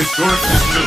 historic distillery.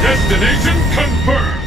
Destination confirmed!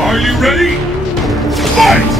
Are you ready? Fight!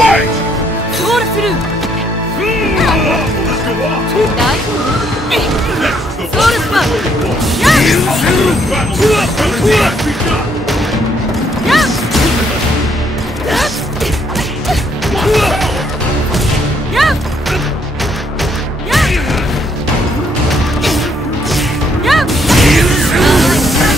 Fight! ボールスルー。大丈夫ソウルスパン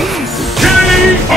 KO!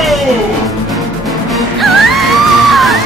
Ah!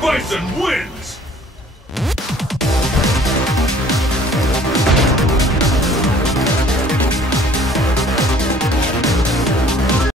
Bison wins!